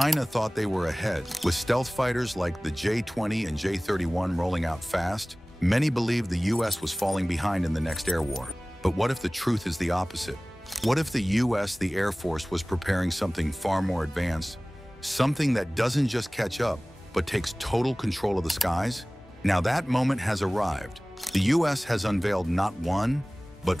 China thought they were ahead. With stealth fighters like the J-20 and J-31 rolling out fast, many believed the US was falling behind in the next air war. But what if the truth is the opposite? What if the US, the Air Force, was preparing something far more advanced? Something that doesn't just catch up, but takes total control of the skies? Now that moment has arrived. The US has unveiled not one, but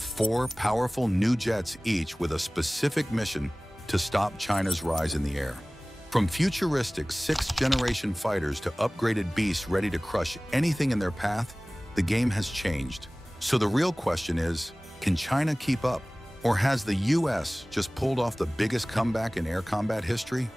four powerful new jets each with a specific mission to stop China's rise in the air. From futuristic sixth-generation fighters to upgraded beasts ready to crush anything in their path, the game has changed. So the real question is, can China keep up? Or has the US just pulled off the biggest comeback in air combat history?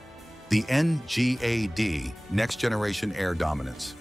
The NGAD, Next Generation Air Dominance.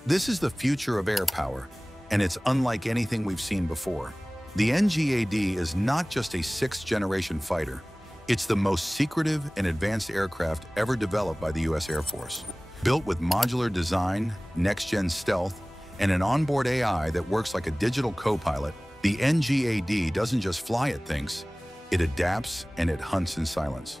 This is the future of air power, and it's unlike anything we've seen before. The NGAD is not just a sixth-generation fighter, it's the most secretive and advanced aircraft ever developed by the U.S. Air Force. Built with modular design, next-gen stealth, and an onboard AI that works like a digital co-pilot, the NGAD doesn't just fly it thinks, it adapts and it hunts in silence.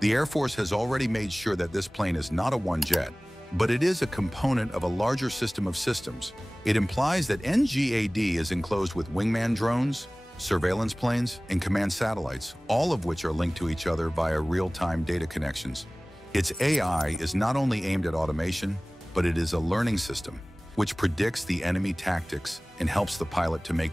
The Air Force has already made sure that this plane is not a one-jet, but it is a component of a larger system of systems. It implies that NGAD is enclosed with wingman drones, surveillance planes, and command satellites, all of which are linked to each other via real-time data connections. Its AI is not only aimed at automation, but it is a learning system, which predicts the enemy tactics and helps the pilot to make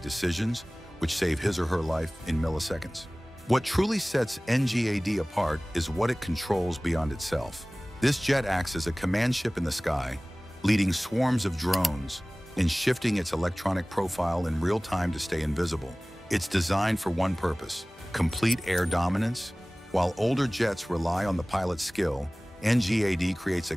decisions which save his or her life in milliseconds. What truly sets NGAD apart is what it controls beyond itself. This jet acts as a command ship in the sky, leading swarms of drones and shifting its electronic profile in real time to stay invisible. It's designed for one purpose, complete air dominance. While older jets rely on the pilot's skill, NGAD creates a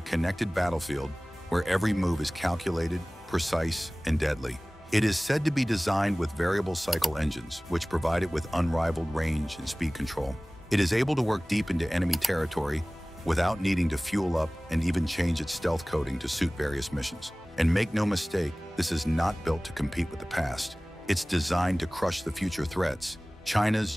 connected battlefield where every move is calculated, precise, and deadly. It is said to be designed with variable cycle engines, which provide it with unrivaled range and speed control. It is able to work deep into enemy territory without needing to fuel up and even change its stealth coding to suit various missions. And make no mistake, this is not built to compete with the past. It's designed to crush the future threats, China's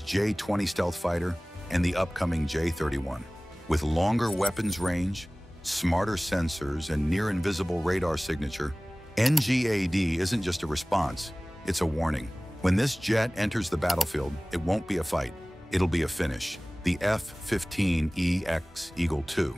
J-20 stealth fighter and the upcoming J-31. With longer weapons range, smarter sensors, and near-invisible radar signature, NGAD isn't just a response, it's a warning. When this jet enters the battlefield, it won't be a fight, it'll be a finish. The F-15EX Eagle II.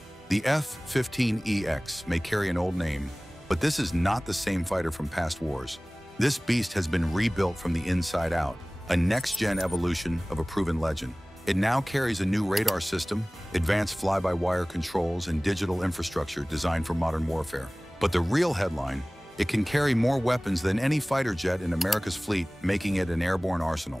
The F-15EX may carry an old name, but this is not the same fighter from past wars. This beast has been rebuilt from the inside out, a next-gen evolution of a proven legend. It now carries a new radar system, advanced fly-by-wire controls, and digital infrastructure designed for modern warfare. But the real headline, it can carry more weapons than any fighter jet in America's fleet, making it an airborne arsenal.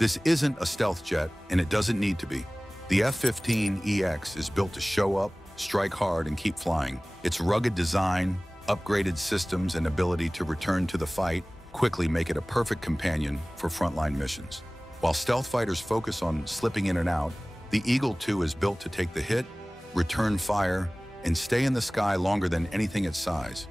This isn't a stealth jet, and it doesn't need to be. The F-15EX is built to show up, strike hard, and keep flying. Its rugged design, upgraded systems, and ability to return to the fight quickly make it a perfect companion for frontline missions. While stealth fighters focus on slipping in and out, the Eagle II is built to take the hit, return fire, and stay in the sky longer than anything its size.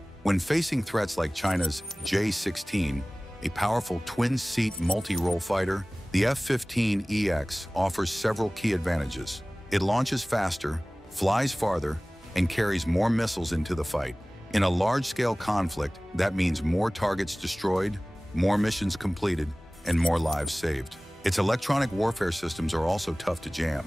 When facing threats like China's J-16, a powerful twin-seat multi-role fighter, the F-15EX offers several key advantages. It launches faster, flies farther, and carries more missiles into the fight. In a large-scale conflict, that means more targets destroyed, more missions completed, and more lives saved. Its electronic warfare systems are also tough to jam,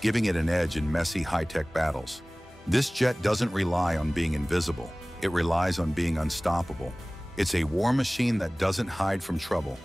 giving it an edge in messy high-tech battles. This jet doesn't rely on being invisible. It relies on being unstoppable. It's a war machine that doesn't hide from trouble.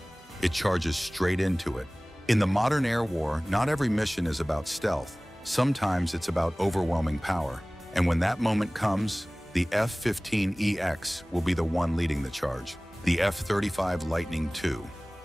It charges straight into it. In the modern air war, not every mission is about stealth. Sometimes it's about overwhelming power. And when that moment comes, the F-15EX will be the one leading the charge. The F-35 Lightning II.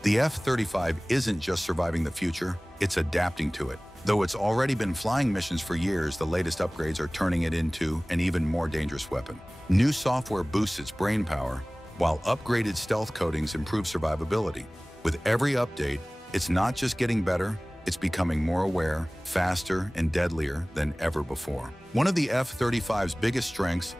The F-35 isn't just surviving the future, it's adapting to it. Though it's already been flying missions for years, the latest upgrades are turning it into an even more dangerous weapon. New software boosts its brain power, while upgraded stealth coatings improve survivability. With every update, it's not just getting better, it's becoming more aware, faster, and deadlier than ever before. One of the F-35's biggest strengths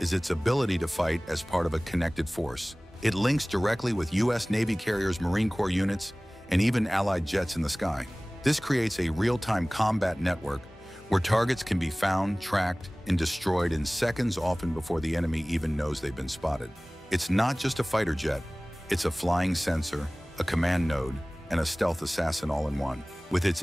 is its ability to fight as part of a connected force. It links directly with U.S. Navy carriers, Marine Corps units, and even Allied jets in the sky. This creates a real-time combat network where targets can be found, tracked, and destroyed in seconds often before the enemy even knows they've been spotted. It's not just a fighter jet, it's a flying sensor, a command node, and a stealth assassin all in one. With its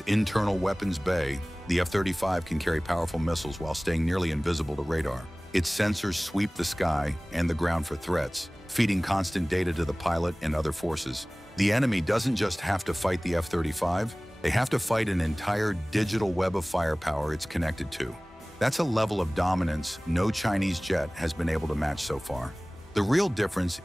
internal weapons bay, the F-35 can carry powerful missiles while staying nearly invisible to radar. Its sensors sweep the sky and the ground for threats, feeding constant data to the pilot and other forces. The enemy doesn't just have to fight the F-35, they have to fight an entire digital web of firepower it's connected to. That's a level of dominance no Chinese jet has been able to match so far. The real difference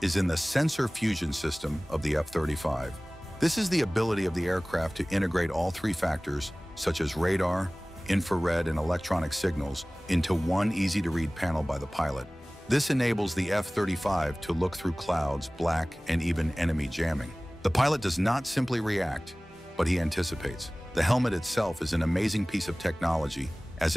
is in the sensor fusion system of the F-35. This is the ability of the aircraft to integrate all three factors, such as radar, infrared, and electronic signals, into one easy-to-read panel by the pilot. This enables the F-35 to look through clouds, black, and even enemy jamming. The pilot does not simply react, but he anticipates. The helmet itself is an amazing piece of technology as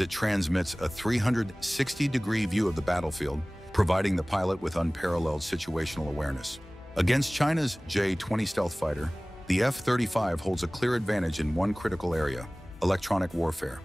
it transmits a 360-degree view of the battlefield, providing the pilot with unparalleled situational awareness. Against China's J-20 stealth fighter, the F-35 holds a clear advantage in one critical area, electronic warfare.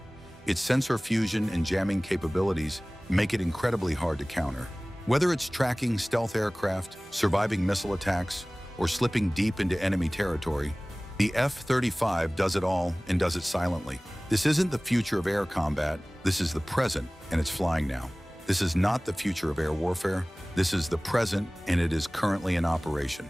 Its sensor fusion and jamming capabilities make it incredibly hard to counter. Whether it's tracking stealth aircraft, surviving missile attacks, or slipping deep into enemy territory, the F-35 does it all and does it silently. This isn't the future of air combat, this is the present, and it's flying now. This is not the future of air warfare, this is the present, and it is currently in operation.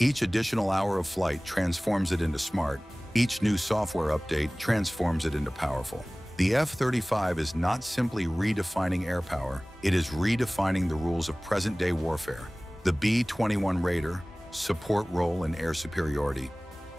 Each additional hour of flight transforms it into smart. Each new software update transforms it into powerful. The F-35 is not simply redefining air power, it is redefining the rules of present-day warfare. The B-21 Raider, support role in air superiority.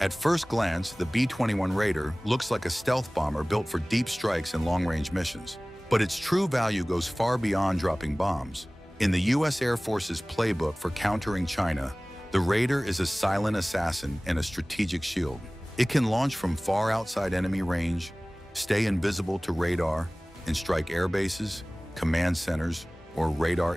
At first glance, the B-21 Raider looks like a stealth bomber built for deep strikes and long-range missions. But its true value goes far beyond dropping bombs. In the U.S. Air Force's playbook for countering China, the Raider is a silent assassin and a strategic shield. It can launch from far outside enemy range, stay invisible to radar, and strike air bases, command centers, or radar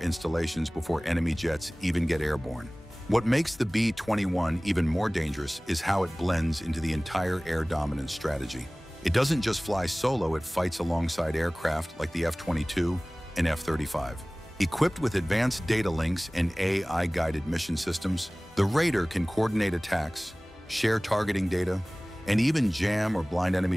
installations before enemy jets even get airborne. What makes the B-21 even more dangerous is how it blends into the entire air dominance strategy. It doesn't just fly solo, it fights alongside aircraft like the F-22 and F-35. Equipped with advanced data links and AI-guided mission systems, the Raider can coordinate attacks, share targeting data, and even jam or blind enemy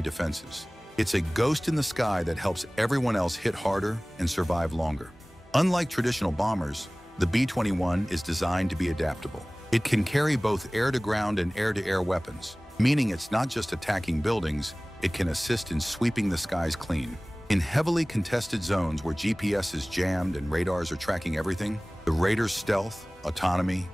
defenses. It's a ghost in the sky that helps everyone else hit harder and survive longer. Unlike traditional bombers, the B-21 is designed to be adaptable. It can carry both air-to-ground and air-to-air -air weapons, meaning it's not just attacking buildings, it can assist in sweeping the skies clean. In heavily contested zones where GPS is jammed and radars are tracking everything, the Raider's stealth, autonomy,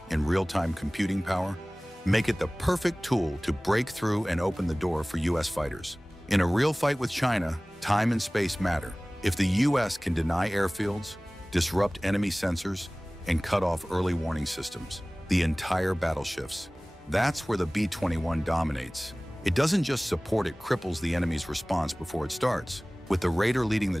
and real-time computing power make it the perfect tool to break through and open the door for U.S. fighters. In a real fight with China, time and space matter. If the U.S. can deny airfields, disrupt enemy sensors, and cut off early warning systems, the entire battle shifts. That's where the B-21 dominates. It doesn't just support, it cripples the enemy's response before it starts. With the Raider leading the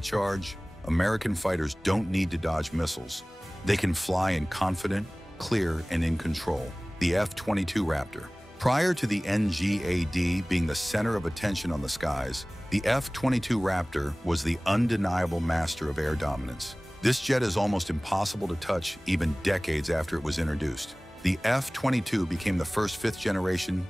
charge, American fighters don't need to dodge missiles. They can fly in confident, clear, and in control. The F-22 Raptor. Prior to the NGAD being the center of attention on the skies, the F-22 Raptor was the undeniable master of air dominance. This jet is almost impossible to touch even decades after it was introduced. The F-22 became the first fifth-generation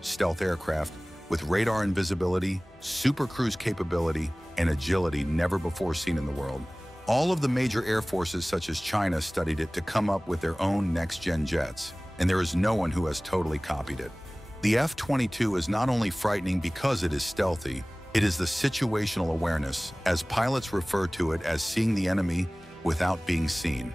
stealth aircraft with radar invisibility, super cruise capability, and agility never before seen in the world. All of the major air forces such as China studied it to come up with their own next-gen jets, and there is no one who has totally copied it. The F-22 is not only frightening because it is stealthy, it is the situational awareness, as pilots refer to it as seeing the enemy without being seen.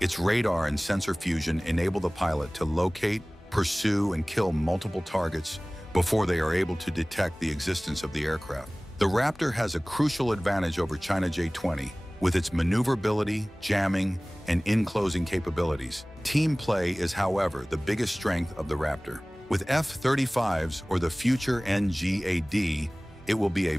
Its radar and sensor fusion enable the pilot to locate, pursue, and kill multiple targets before they are able to detect the existence of the aircraft. The Raptor has a crucial advantage over China J-20 with its maneuverability, jamming, and in-closing capabilities. Team play is, however, the biggest strength of the Raptor. With F-35s or the future NGAD, it will be a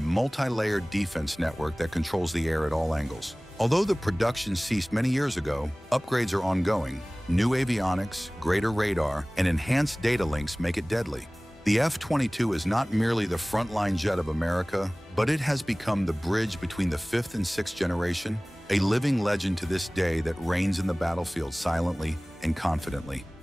multi-layered defense network that controls the air at all angles. Although the production ceased many years ago, upgrades are ongoing. New avionics, greater radar, and enhanced data links make it deadly. The F-22 is not merely the frontline jet of America, but it has become the bridge between the fifth and sixth generation, a living legend to this day that reigns in the battlefield silently and confidently.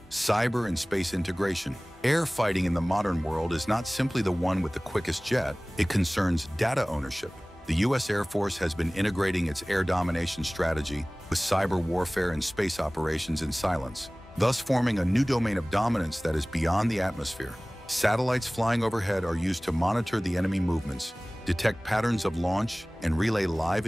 Cyber and space integration. Air fighting in the modern world is not simply the one with the quickest jet, it concerns data ownership. The U.S. Air Force has been integrating its air domination strategy with cyber warfare and space operations in silence, thus forming a new domain of dominance that is beyond the atmosphere. Satellites flying overhead are used to monitor the enemy movements, detect patterns of launch, and relay live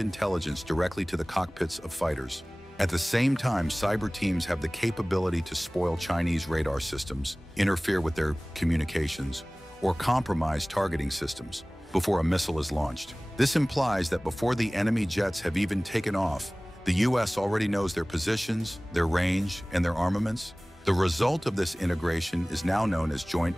intelligence directly to the cockpits of fighters. At the same time, cyber teams have the capability to spoil Chinese radar systems, interfere with their communications, or compromise targeting systems before a missile is launched. This implies that before the enemy jets have even taken off, the U.S. already knows their positions, their range, and their armaments, the result of this integration is now known as Joint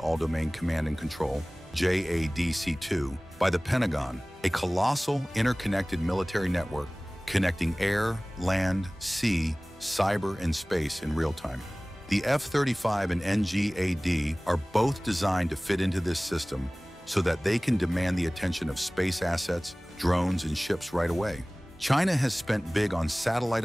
All-Domain Command and Control, JADC2, by the Pentagon, a colossal interconnected military network connecting air, land, sea, cyber, and space in real time. The F-35 and NGAD are both designed to fit into this system so that they can demand the attention of space assets, drones, and ships right away. China has spent big on satellite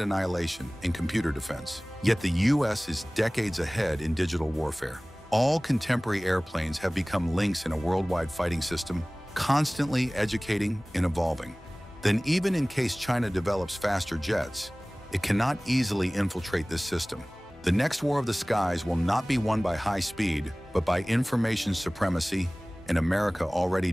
annihilation and computer defense, yet the U.S. is decades ahead in digital warfare. All contemporary airplanes have become links in a worldwide fighting system, constantly educating and evolving. Then even in case China develops faster jets, it cannot easily infiltrate this system. The next war of the skies will not be won by high speed, but by information supremacy, and America already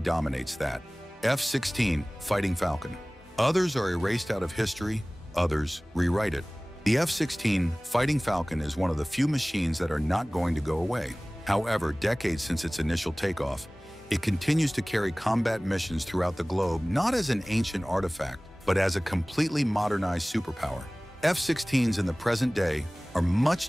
dominates that. F-16 Fighting Falcon Others are erased out of history, others rewrite it. The F-16 Fighting Falcon is one of the few machines that are not going to go away. However, decades since its initial takeoff, it continues to carry combat missions throughout the globe not as an ancient artifact, but as a completely modernized superpower. F-16s in the present day are much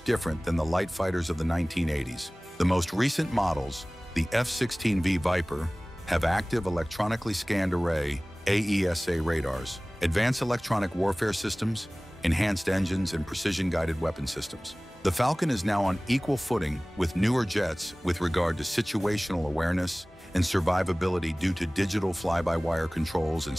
different than the light fighters of the 1980s. The most recent models, the F-16V Viper, have active electronically scanned array AESA radars, advanced electronic warfare systems, enhanced engines, and precision-guided weapon systems. The Falcon is now on equal footing with newer jets with regard to situational awareness and survivability due to digital fly-by-wire controls and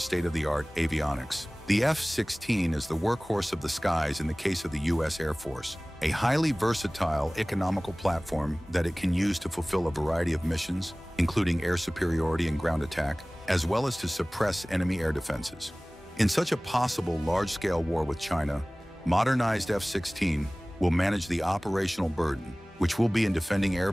state-of-the-art avionics. The F-16 is the workhorse of the skies in the case of the U.S. Air Force, a highly versatile, economical platform that it can use to fulfill a variety of missions, including air superiority and ground attack, as well as to suppress enemy air defenses. In such a possible large-scale war with China, modernized F-16 will manage the operational burden, which will be in defending air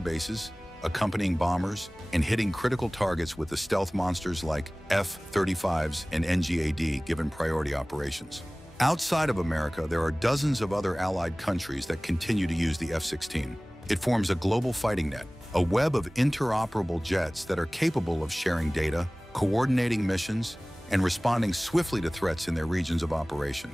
bases, accompanying bombers, and hitting critical targets with the stealth monsters like F-35s and NGAD given priority operations. Outside of America, there are dozens of other allied countries that continue to use the F-16. It forms a global fighting net, a web of interoperable jets that are capable of sharing data, coordinating missions, and responding swiftly to threats in their regions of operation.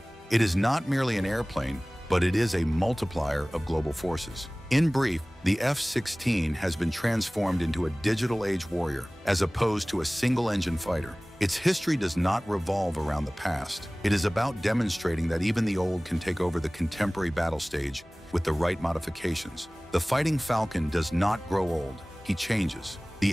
It is not merely an airplane, but it is a multiplier of global forces. In brief, the F-16 has been transformed into a digital age warrior, as opposed to a single-engine fighter. Its history does not revolve around the past. It is about demonstrating that even the old can take over the contemporary battle stage with the right modifications. The Fighting Falcon does not grow old, he changes. The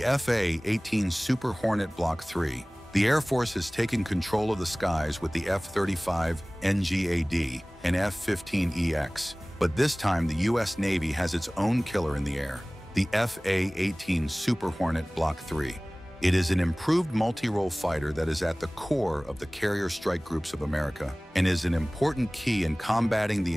FA-18 Super Hornet Block 3. The Air Force has taken control of the skies with the F-35 NGAD and F-15EX. But this time, the U.S. Navy has its own killer in the air, the FA-18 Super Hornet Block 3. It is an improved multi-role fighter that is at the core of the carrier strike groups of America and is an important key in combating the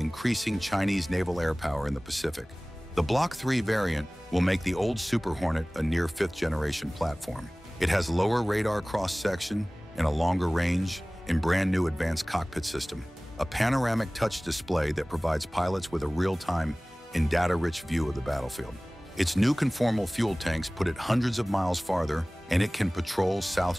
increasing Chinese naval air power in the Pacific. The Block 3 variant will make the old Super Hornet a near fifth-generation platform. It has lower radar cross-section and a longer range and brand new advanced cockpit system, a panoramic touch display that provides pilots with a real-time and data-rich view of the battlefield. Its new conformal fuel tanks put it hundreds of miles farther, and it can patrol South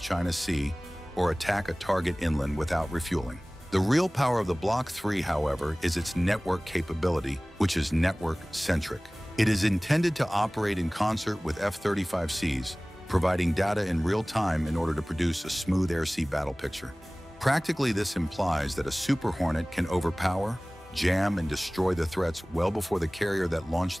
China Sea or attack a target inland without refueling. The real power of the Block 3, however, is its network capability, which is network-centric. It is intended to operate in concert with F-35Cs, providing data in real time in order to produce a smooth air-sea battle picture. Practically, this implies that a Super Hornet can overpower, jam, and destroy the threats well before the carrier that launched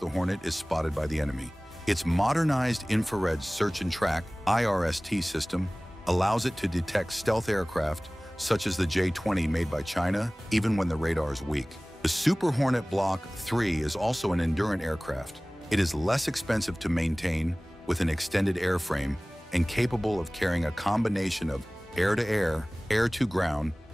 the Hornet is spotted by the enemy. Its modernized infrared search and track IRST system allows it to detect stealth aircraft such as the J-20 made by China, even when the radar is weak. The Super Hornet Block 3 is also an Endurant aircraft. It is less expensive to maintain with an extended airframe and capable of carrying a combination of air-to-air, air-to-ground,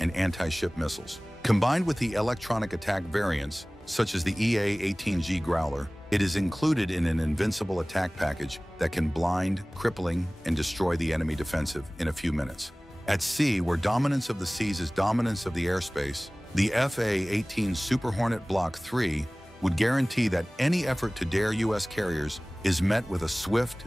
and anti-ship missiles. Combined with the electronic attack variants, such as the EA-18G Growler, it is included in an invincible attack package that can blind, crippling, and destroy the enemy defensive in a few minutes. At sea, where dominance of the seas is dominance of the airspace, the FA-18 Super Hornet Block 3 would guarantee that any effort to dare U.S. carriers is met with a swift,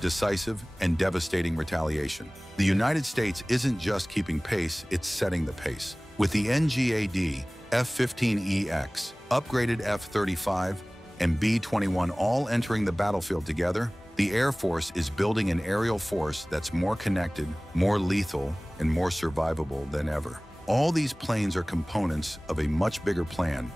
decisive, and devastating retaliation. The United States isn't just keeping pace, it's setting the pace. With the NGAD, F-15EX, upgraded F-35, and B-21 all entering the battlefield together, the Air Force is building an aerial force that's more connected, more lethal, and more survivable than ever. All these planes are components of a much bigger plan,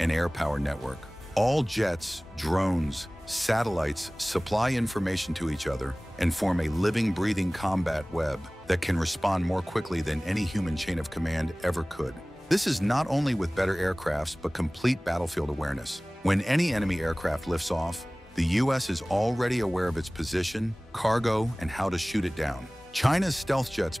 an air power network. All jets, drones, satellites supply information to each other and form a living, breathing combat web that can respond more quickly than any human chain of command ever could. This is not only with better aircrafts, but complete battlefield awareness. When any enemy aircraft lifts off, the U.S. is already aware of its position, cargo, and how to shoot it down. China's stealth jets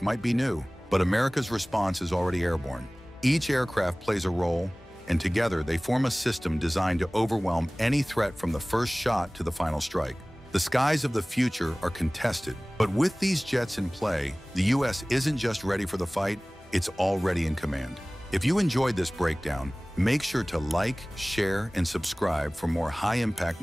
might be new, but America's response is already airborne. Each aircraft plays a role, and together they form a system designed to overwhelm any threat from the first shot to the final strike. The skies of the future are contested, but with these jets in play, the U.S. isn't just ready for the fight, it's already in command. If you enjoyed this breakdown, make sure to like, share, and subscribe for more high-impact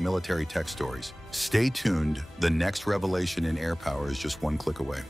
military tech stories. Stay tuned, the next revelation in air power is just one click away.